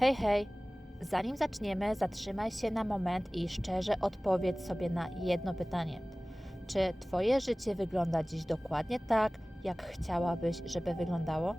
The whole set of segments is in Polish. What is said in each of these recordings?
Hej, hej! Zanim zaczniemy, zatrzymaj się na moment i szczerze odpowiedz sobie na jedno pytanie. Czy Twoje życie wygląda dziś dokładnie tak, jak chciałabyś, żeby wyglądało?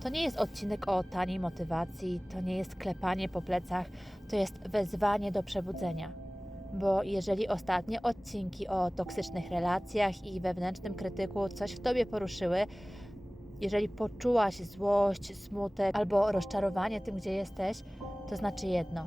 To nie jest odcinek o taniej motywacji, to nie jest klepanie po plecach, to jest wezwanie do przebudzenia. Bo jeżeli ostatnie odcinki o toksycznych relacjach i wewnętrznym krytyku coś w tobie poruszyły, jeżeli poczułaś złość, smutek albo rozczarowanie tym, gdzie jesteś, to znaczy jedno: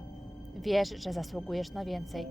wiesz, że zasługujesz na więcej.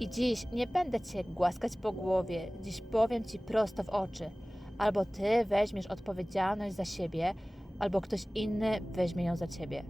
I dziś nie będę cię głaskać po głowie, dziś powiem ci prosto w oczy. Albo ty weźmiesz odpowiedzialność za siebie, albo ktoś inny weźmie ją za ciebie.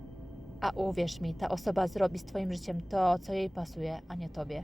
A uwierz mi, ta osoba zrobi z twoim życiem to, co jej pasuje, a nie tobie.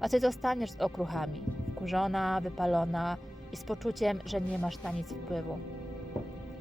A ty zostaniesz z okruchami, wkurzona, wypalona i z poczuciem, że nie masz na nic wpływu.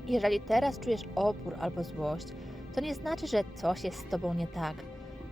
Jeżeli teraz czujesz opór albo złość, to nie znaczy, że coś jest z tobą nie tak.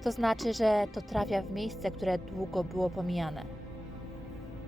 To znaczy, że to trafia w miejsce, które długo było pomijane.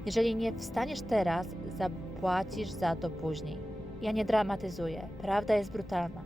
Jeżeli nie wstaniesz teraz, zapłacisz za to później. Ja nie dramatyzuję. Prawda jest brutalna.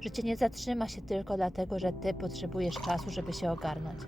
Życie nie zatrzyma się tylko dlatego, że ty potrzebujesz czasu, żeby się ogarnąć.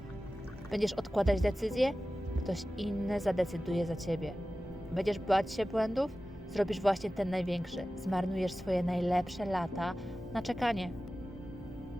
Będziesz odkładać decyzje? Ktoś inny zadecyduje za ciebie. Będziesz bać się błędów? Zrobisz właśnie ten największy. Zmarnujesz swoje najlepsze lata na czekanie.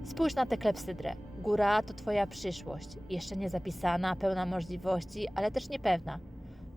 Spójrz na tę klepsydrę. Góra to twoja przyszłość. Jeszcze nie zapisana, pełna możliwości, ale też niepewna.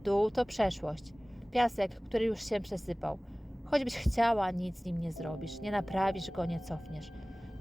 Dół to przeszłość. Piasek, który już się przesypał. Choćbyś chciała, nic z nim nie zrobisz. Nie naprawisz go, nie cofniesz.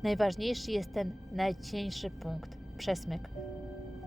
Najważniejszy jest ten najcieńszy punkt przesmyk,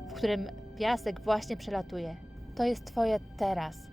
w którym piasek właśnie przelatuje. To jest twoje teraz.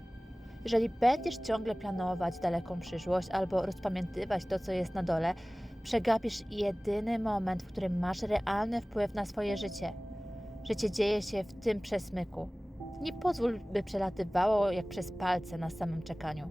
Jeżeli będziesz ciągle planować daleką przyszłość albo rozpamiętywać to, co jest na dole, przegapisz jedyny moment, w którym masz realny wpływ na swoje życie. Życie dzieje się w tym przesmyku. Nie pozwól, by przelatywało jak przez palce na samym czekaniu.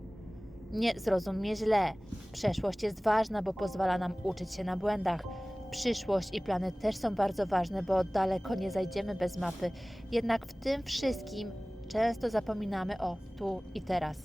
Nie zrozum mnie źle. Przeszłość jest ważna, bo pozwala nam uczyć się na błędach. Przyszłość i plany też są bardzo ważne, bo daleko nie zajdziemy bez mapy. Jednak w tym wszystkim często zapominamy o tu i teraz.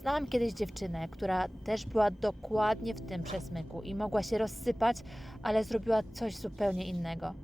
Znałam kiedyś dziewczynę, która też była dokładnie w tym przesmyku i mogła się rozsypać, ale zrobiła coś zupełnie innego.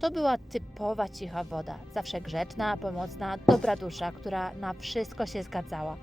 To była typowa cicha woda, zawsze grzeczna, pomocna, dobra dusza, która na wszystko się zgadzała.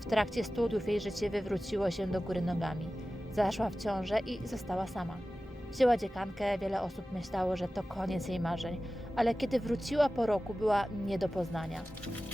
W trakcie studiów jej życie wywróciło się do góry nogami. Zaszła w ciążę i została sama. Wzięła dziekankę, wiele osób myślało, że to koniec jej marzeń, ale kiedy wróciła po roku, była nie do poznania.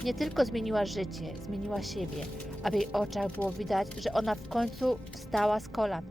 Nie tylko zmieniła życie, zmieniła siebie, a w jej oczach było widać, że ona w końcu wstała z kolan.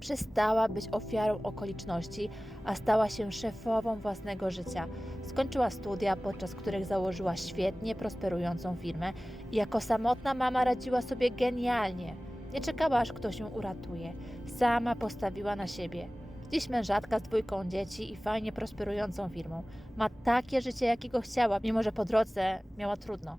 Przestała być ofiarą okoliczności, a stała się szefową własnego życia. Skończyła studia, podczas których założyła świetnie prosperującą firmę i jako samotna mama radziła sobie genialnie. Nie czekała, aż ktoś ją uratuje. Sama postawiła na siebie. Dziś mężatka z dwójką dzieci i fajnie prosperującą firmą. Ma takie życie, jakiego chciała, mimo że po drodze miała trudno.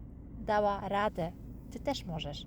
Dała radę. Ty też możesz.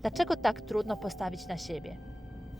Dlaczego tak trudno postawić na siebie?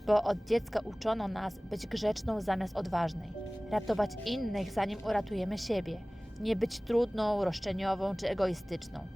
Bo od dziecka uczono nas być grzeczną zamiast odważnej, ratować innych zanim uratujemy siebie, nie być trudną, roszczeniową czy egoistyczną.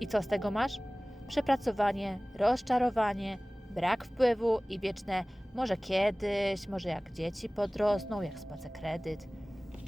I co z tego masz? Przepracowanie, rozczarowanie, brak wpływu i wieczne może kiedyś, może jak dzieci podrosną, jak spłacę kredyt.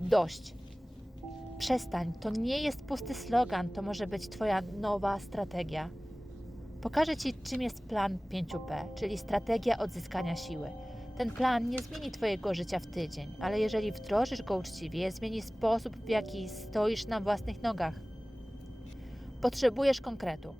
Dość. Przestań, to nie jest pusty slogan, to może być Twoja nowa strategia. Pokażę Ci, czym jest plan 5P, czyli strategia odzyskania siły. Ten plan nie zmieni Twojego życia w tydzień, ale jeżeli wdrożysz go uczciwie, zmieni sposób, w jaki stoisz na własnych nogach. Potrzebujesz konkretu.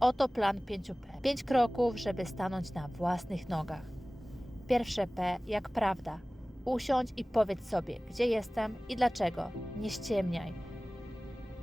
Oto plan 5P. Pięć kroków, żeby stanąć na własnych nogach. Pierwsze P jak prawda. Usiądź i powiedz sobie, gdzie jestem i dlaczego. Nie ściemniaj.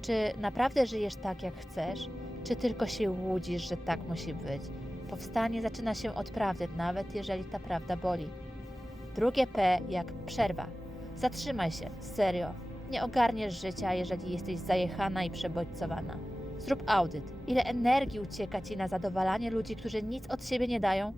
Czy naprawdę żyjesz tak, jak chcesz? Czy tylko się łudzisz, że tak musi być? Powstanie zaczyna się od prawdy, nawet jeżeli ta prawda boli. Drugie P jak przerwa. Zatrzymaj się, serio. Nie ogarniesz życia, jeżeli jesteś zajechana i przebodźcowana. Zrób audyt. Ile energii ucieka ci na zadowalanie ludzi, którzy nic od siebie nie dają?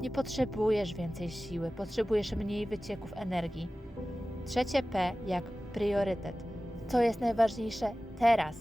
Nie potrzebujesz więcej siły, potrzebujesz mniej wycieków energii. Trzecie P jak priorytet. Co jest najważniejsze teraz?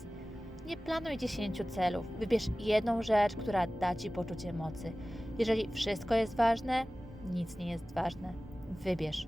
Nie planuj 10 celów. Wybierz jedną rzecz, która da ci poczucie mocy. Jeżeli wszystko jest ważne, nic nie jest ważne. Wybierz.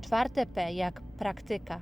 Czwarte P jak praktyka.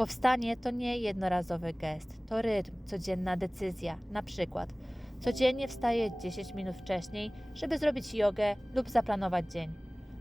Powstanie to nie jednorazowy gest, to rytm, codzienna decyzja. Na przykład codziennie wstaję 10 minut wcześniej, żeby zrobić jogę lub zaplanować dzień.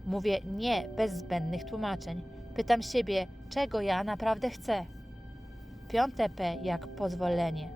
Mówię nie bez zbędnych tłumaczeń. Pytam siebie, czego ja naprawdę chcę. Piąte P jak pozwolenie.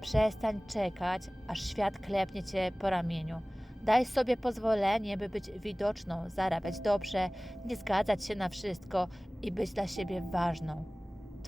Przestań czekać, aż świat klepnie cię po ramieniu. Daj sobie pozwolenie, by być widoczną, zarabiać dobrze, nie zgadzać się na wszystko i być dla siebie ważną.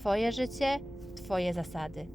Twoje życie, Twoje zasady.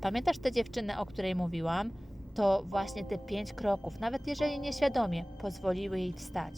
Pamiętasz tę dziewczynę, o której mówiłam? To właśnie te pięć kroków, nawet jeżeli nieświadomie, pozwoliły jej wstać.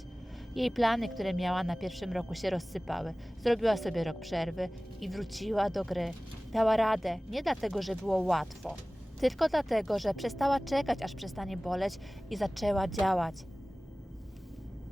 Jej plany, które miała na pierwszym roku, się rozsypały. Zrobiła sobie rok przerwy i wróciła do gry. Dała radę, nie dlatego, że było łatwo, tylko dlatego, że przestała czekać, aż przestanie boleć i zaczęła działać.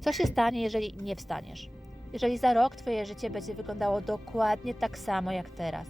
Co się stanie, jeżeli nie wstaniesz? Jeżeli za rok Twoje życie będzie wyglądało dokładnie tak samo jak teraz?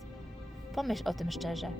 Pomyśl o tym szczerze.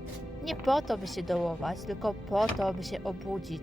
Nie po to, by się dołować, tylko po to, by się obudzić.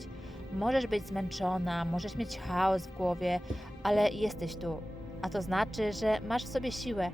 Możesz być zmęczona, możesz mieć chaos w głowie, ale jesteś tu. A to znaczy, że masz w sobie siłę.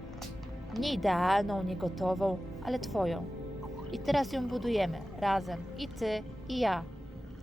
Nie idealną, nie gotową, ale Twoją. I teraz ją budujemy razem. I Ty, i ja.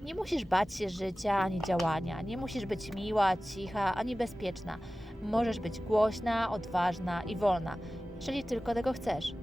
Nie musisz bać się życia ani działania. Nie musisz być miła, cicha ani bezpieczna. Możesz być głośna, odważna i wolna, jeżeli tylko tego chcesz.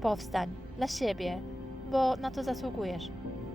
Powstań dla siebie, bo na to zasługujesz.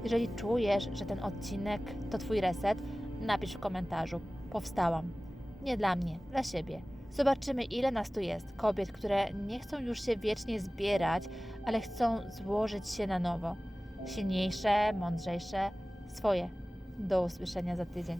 Jeżeli czujesz, że ten odcinek to Twój reset, napisz w komentarzu: Powstałam. Nie dla mnie, dla siebie. Zobaczymy, ile nas tu jest. Kobiet, które nie chcą już się wiecznie zbierać, ale chcą złożyć się na nowo. Silniejsze, mądrzejsze, swoje. Do usłyszenia za tydzień.